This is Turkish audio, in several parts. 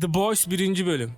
The Boys 1. bölüm.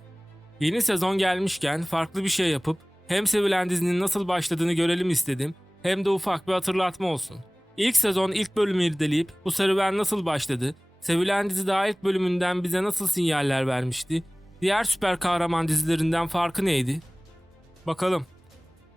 Yeni sezon gelmişken farklı bir şey yapıp hem sevilen dizinin nasıl başladığını görelim istedim hem de ufak bir hatırlatma olsun. İlk sezon ilk bölümü irdeleyip bu serüven nasıl başladı, sevilen dizi daha ilk bölümünden bize nasıl sinyaller vermişti, diğer süper kahraman dizilerinden farkı neydi? Bakalım.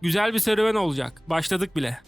Güzel bir serüven olacak. Başladık bile.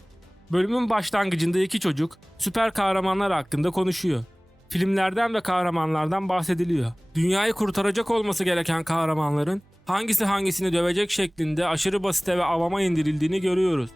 Bölümün başlangıcında iki çocuk süper kahramanlar hakkında konuşuyor. Filmlerden ve kahramanlardan bahsediliyor. Dünyayı kurtaracak olması gereken kahramanların hangisi hangisini dövecek şeklinde aşırı basite ve avama indirildiğini görüyoruz.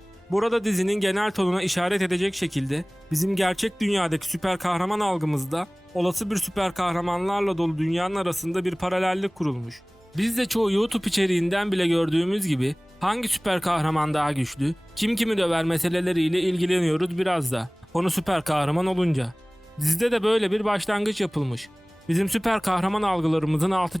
Burada dizinin genel tonuna işaret edecek şekilde bizim gerçek dünyadaki süper kahraman algımızda olası bir süper kahramanlarla dolu dünyanın arasında bir paralellik kurulmuş. Biz de çoğu YouTube içeriğinden bile gördüğümüz gibi hangi süper kahraman daha güçlü, kim kimi döver meseleleriyle ilgileniyoruz biraz da. Konu süper kahraman olunca. Dizide de böyle bir başlangıç yapılmış. Bizim süper kahraman algılarımızın altı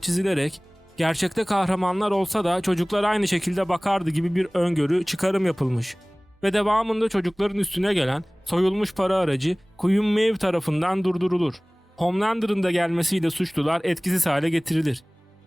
çizilerek gerçekte kahramanlar olsa da çocuklar aynı şekilde bakardı gibi bir öngörü çıkarım yapılmış. Ve devamında çocukların üstüne gelen soyulmuş para aracı Queen Maeve tarafından durdurulur. Homelander'ın da gelmesiyle suçlular etkisiz hale getirilir.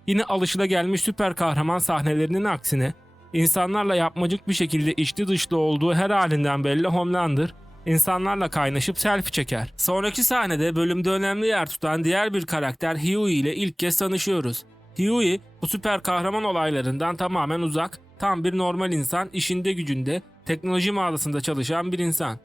Yine alışılagelmiş süper kahraman sahnelerinin aksine insanlarla yapmacık bir şekilde içli dışlı olduğu her halinden belli Homelander insanlarla kaynaşıp selfie çeker. Sonraki sahnede bölümde önemli yer tutan diğer bir karakter Huey ile ilk kez tanışıyoruz. Huey bu süper kahraman olaylarından tamamen uzak, tam bir normal insan, işinde gücünde, teknoloji mağazasında çalışan bir insan.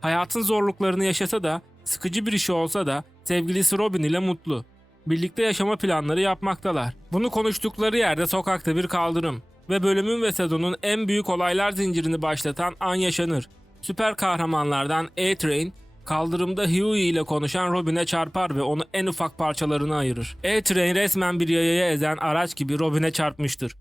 Hayatın zorluklarını yaşasa da, sıkıcı bir işi olsa da sevgilisi Robin ile mutlu. Birlikte yaşama planları yapmaktalar. Bunu konuştukları yerde sokakta bir kaldırım ve bölümün ve sezonun en büyük olaylar zincirini başlatan an yaşanır. Süper kahramanlardan A-Train kaldırımda Huey ile konuşan Robin'e çarpar ve onu en ufak parçalarına ayırır. A-Train resmen bir yayaya ezen araç gibi Robin'e çarpmıştır.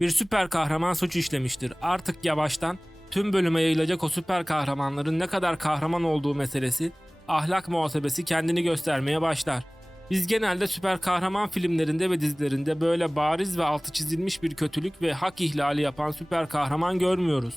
Bir süper kahraman suç işlemiştir. Artık yavaştan tüm bölüme yayılacak o süper kahramanların ne kadar kahraman olduğu meselesi, ahlak muhasebesi kendini göstermeye başlar. Biz genelde süper kahraman filmlerinde ve dizilerinde böyle bariz ve altı çizilmiş bir kötülük ve hak ihlali yapan süper kahraman görmüyoruz.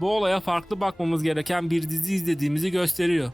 Bu olaya farklı bakmamız gereken bir dizi izlediğimizi gösteriyor.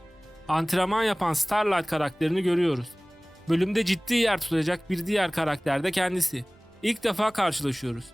Antrenman yapan Starlight karakterini görüyoruz. Bölümde ciddi yer tutacak bir diğer karakter de kendisi. İlk defa karşılaşıyoruz.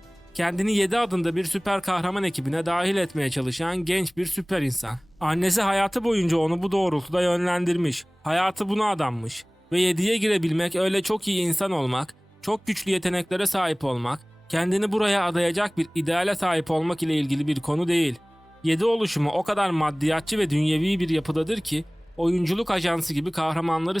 Kendini 7 adında bir süper kahraman ekibine dahil etmeye çalışan genç bir süper insan. Annesi hayatı boyunca onu bu doğrultuda yönlendirmiş. Hayatı buna adanmış. Ve 7'ye girebilmek öyle çok iyi insan olmak, çok güçlü yeteneklere sahip olmak, kendini buraya adayacak bir ideale sahip olmak ile ilgili bir konu değil. 7 oluşumu o kadar maddiyatçı ve dünyevi bir yapıdadır ki oyunculuk ajansı gibi kahramanları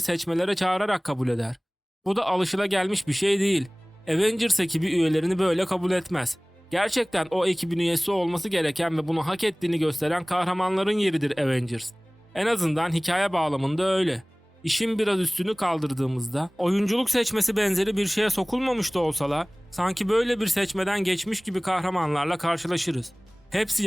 seçmelere çağırarak kabul eder. Bu da alışılagelmiş bir şey değil. Avengers ekibi üyelerini böyle kabul etmez. Gerçekten o ekibin üyesi olması gereken ve bunu hak ettiğini gösteren kahramanların yeridir Avengers. En azından hikaye bağlamında öyle. İşin biraz üstünü kaldırdığımızda oyunculuk seçmesi benzeri bir şeye sokulmamış da olsalar sanki böyle bir seçmeden geçmiş gibi kahramanlarla karşılaşırız. Hepsi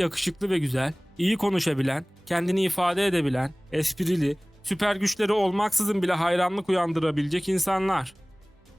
yakışıklı ve güzel, iyi konuşabilen, kendini ifade edebilen, esprili, süper güçleri olmaksızın bile hayranlık uyandırabilecek insanlar.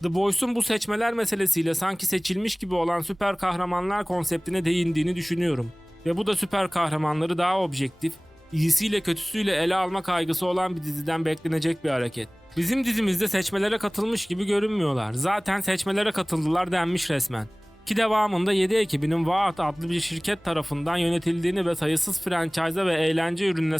The Boys'un bu seçmeler meselesiyle sanki seçilmiş gibi olan süper kahramanlar konseptine değindiğini düşünüyorum. Ve bu da süper kahramanları daha objektif, iyisiyle kötüsüyle ele alma kaygısı olan bir diziden beklenecek bir hareket. Bizim dizimizde seçmelere katılmış gibi görünmüyorlar. Zaten seçmelere katıldılar denmiş resmen. Ki devamında 7 ekibinin Vaat adlı bir şirket tarafından yönetildiğini ve sayısız franchise ve eğlence ürününe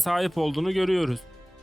sahip olduğunu görüyoruz.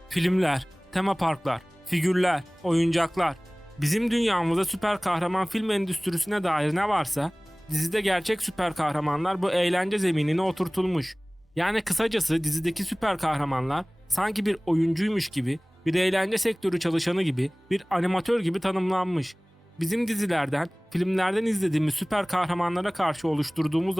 Filmler, tema parklar, figürler, oyuncaklar. Bizim dünyamızda süper kahraman film endüstrisine dair ne varsa dizide gerçek süper kahramanlar bu eğlence zeminine oturtulmuş. Yani kısacası dizideki süper kahramanlar sanki bir oyuncuymuş gibi, bir eğlence sektörü çalışanı gibi, bir animatör gibi tanımlanmış. Bizim dizilerden, filmlerden izlediğimiz süper kahramanlara karşı oluşturduğumuz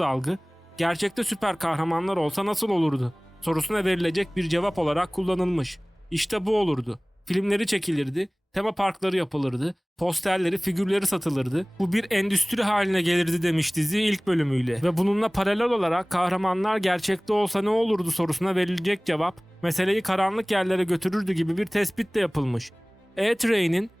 algı, gerçekte süper kahramanlar olsa nasıl olurdu? sorusuna verilecek bir cevap olarak kullanılmış. İşte bu olurdu. Filmleri çekilirdi, tema parkları yapılırdı, posterleri, figürleri satılırdı. Bu bir endüstri haline gelirdi demiş dizi ilk bölümüyle. Ve bununla paralel olarak kahramanlar gerçekte olsa ne olurdu sorusuna verilecek cevap, meseleyi karanlık yerlere götürürdü gibi bir tespit de yapılmış. A-Train'in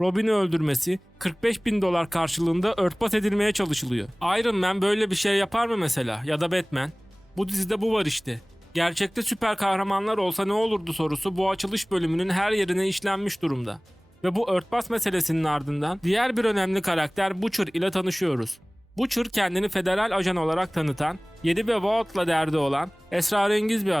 Robin'i öldürmesi 45 bin dolar karşılığında örtbas edilmeye çalışılıyor. Iron Man böyle bir şey yapar mı mesela ya da Batman? Bu dizide bu var işte. Gerçekte süper kahramanlar olsa ne olurdu sorusu bu açılış bölümünün her yerine işlenmiş durumda. Ve bu örtbas meselesinin ardından diğer bir önemli karakter Butcher ile tanışıyoruz. Butcher kendini federal ajan olarak tanıtan, 7 ve Vault'la derdi olan esrarengiz bir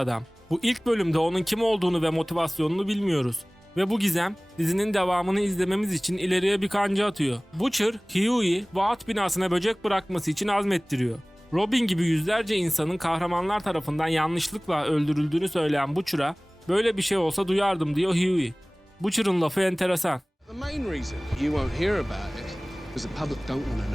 adam. Bu ilk bölümde onun kim olduğunu ve motivasyonunu bilmiyoruz. Ve bu gizem dizinin devamını izlememiz için ileriye bir kanca atıyor. Butcher, Hughie, Vault binasına böcek bırakması için azmettiriyor. Robin gibi yüzlerce insanın kahramanlar tarafından yanlışlıkla öldürüldüğünü söyleyen Butcher'a böyle bir şey olsa duyardım diyor Hughie. Butcher'ın lafı enteresan. The main reason you won't hear about it is the public don't want to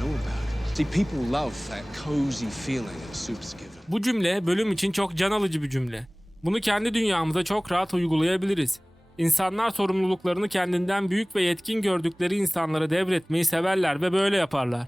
know about it. See, people love that cozy feeling that Supes given. Bu cümle bölüm için çok can alıcı bir cümle. Bunu kendi dünyamıza çok rahat uygulayabiliriz. İnsanlar sorumluluklarını kendinden büyük ve yetkin gördükleri insanlara devretmeyi severler ve böyle yaparlar.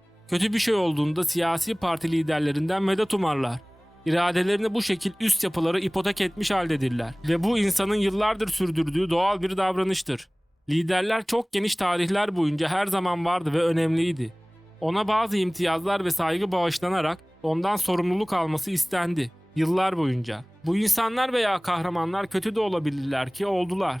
Kötü bir şey olduğunda siyasi parti liderlerinden medet umarlar. İradelerini bu şekil üst yapıları ipotek etmiş haldedirler. Ve bu insanın yıllardır sürdürdüğü doğal bir davranıştır. Liderler çok geniş tarihler boyunca her zaman vardı ve önemliydi. Ona bazı imtiyazlar ve saygı bağışlanarak ondan sorumluluk alması istendi yıllar boyunca. Bu insanlar veya kahramanlar kötü de olabilirler ki oldular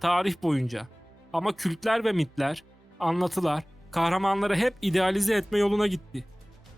tarih boyunca. Ama kültler ve mitler, anlatılar kahramanları hep idealize etme yoluna gitti.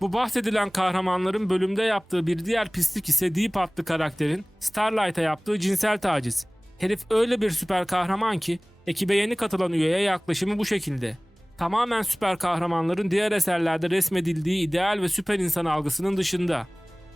Bu bahsedilen kahramanların bölümde yaptığı bir diğer pislik ise Deep adlı karakterin Starlight'a yaptığı cinsel taciz. Herif öyle bir süper kahraman ki ekibe yeni katılan üyeye yaklaşımı bu şekilde. Tamamen süper kahramanların diğer eserlerde resmedildiği ideal ve süper insan algısının dışında.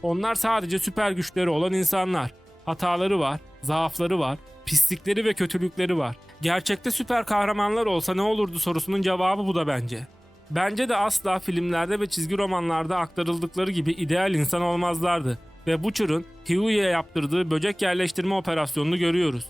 Onlar sadece süper güçleri olan insanlar. Hataları var, zaafları var, pislikleri ve kötülükleri var. Gerçekte süper kahramanlar olsa ne olurdu sorusunun cevabı bu da bence. Bence de asla filmlerde ve çizgi romanlarda aktarıldıkları gibi ideal insan olmazlardı ve Butcher'ın Hughie'ye yaptırdığı böcek yerleştirme operasyonunu görüyoruz.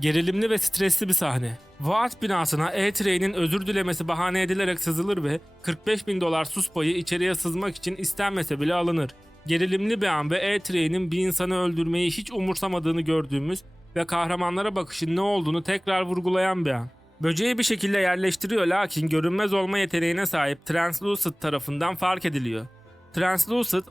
Gerilimli ve stresli bir sahne. Vaat binasına E-Train'in özür dilemesi bahane edilerek sızılır ve 45 bin dolar sus payı içeriye sızmak için istenmese bile alınır. Gerilimli bir an ve E-Train'in bir insanı öldürmeyi hiç umursamadığını gördüğümüz ve kahramanlara bakışın ne olduğunu tekrar vurgulayan bir an. Böceği bir şekilde yerleştiriyor lakin görünmez olma yeteneğine sahip Translucid tarafından fark ediliyor. Translucid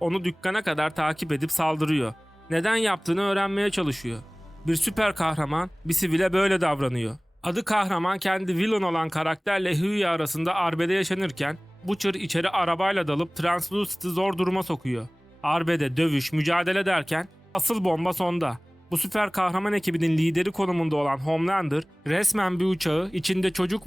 onu dükkana kadar takip edip saldırıyor. Neden yaptığını öğrenmeye çalışıyor. Bir süper kahraman bir sivile böyle davranıyor. Adı kahraman kendi villain olan karakterle Hughie arasında arbede yaşanırken Butcher içeri arabayla dalıp Translucid'i zor duruma sokuyor. Arbede, dövüş, mücadele derken asıl bomba sonda. Bu süper kahraman ekibinin lideri konumunda olan Homelander resmen bir uçağı içinde çocuk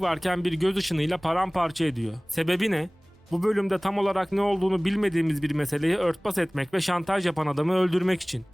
varken bir göz ışınıyla paramparça ediyor. Sebebi ne? Bu bölümde tam olarak ne olduğunu bilmediğimiz bir meseleyi örtbas etmek ve şantaj yapan adamı öldürmek için.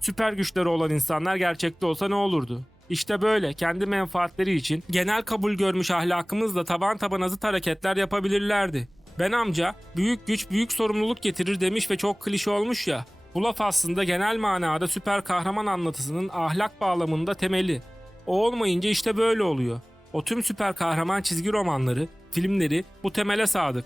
Süper güçleri olan insanlar gerçekte olsa ne olurdu? İşte böyle kendi menfaatleri için genel kabul görmüş ahlakımızla taban tabana zıt hareketler yapabilirlerdi. Ben amca büyük güç büyük sorumluluk getirir demiş ve çok klişe olmuş ya. Bu laf aslında genel manada süper kahraman anlatısının ahlak bağlamında temeli. O olmayınca işte böyle oluyor. O tüm süper kahraman çizgi romanları, filmleri bu temele sadık.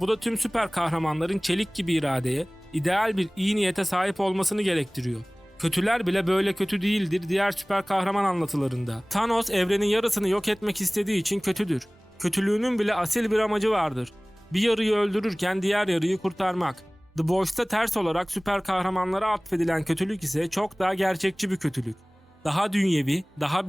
Bu da tüm süper kahramanların çelik gibi iradeye, ideal bir iyi niyete sahip olmasını gerektiriyor. Kötüler bile böyle kötü değildir diğer süper kahraman anlatılarında. Thanos evrenin yarısını yok etmek istediği için kötüdür. Kötülüğünün bile asil bir amacı vardır. Bir yarıyı öldürürken diğer yarıyı kurtarmak. The Boys'ta ters olarak süper kahramanlara atfedilen kötülük ise çok daha gerçekçi bir kötülük. Daha dünyevi, daha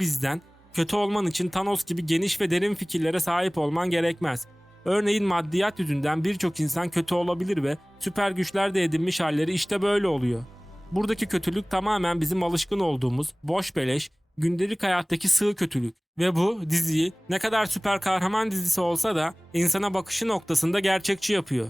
bizden, kötü olman için Thanos gibi geniş ve derin fikirlere sahip olman gerekmez. Örneğin maddiyat yüzünden birçok insan kötü olabilir ve süper güçler de edinmiş halleri işte böyle oluyor. Buradaki kötülük tamamen bizim alışkın olduğumuz boş beleş, gündelik hayattaki sığ kötülük. Ve bu diziyi ne kadar süper kahraman dizisi olsa da insana bakışı noktasında gerçekçi yapıyor.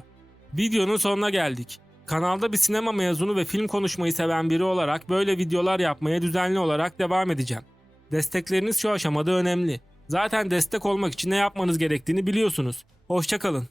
Videonun sonuna geldik. Kanalda bir sinema mezunu ve film konuşmayı seven biri olarak böyle videolar yapmaya düzenli olarak devam edeceğim. Destekleriniz şu aşamada önemli. Zaten destek olmak için ne yapmanız gerektiğini biliyorsunuz. Hoşçakalın.